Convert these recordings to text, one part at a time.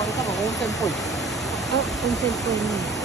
あれ多分温泉っぽいあ温泉っぽいね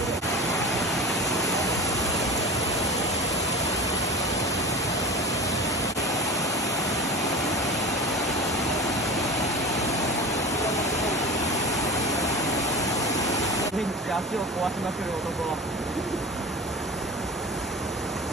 足を壊しまくる男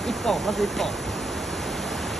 一本まず一本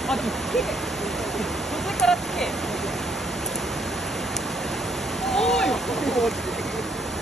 あつけそれからつけ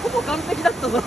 ほぼ完璧だったぞ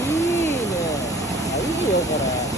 いいねあい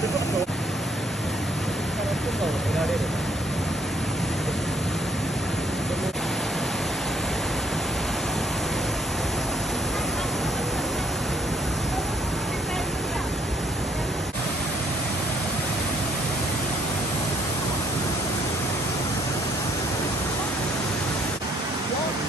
いよ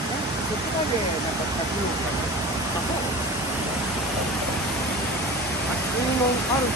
これそこまで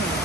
な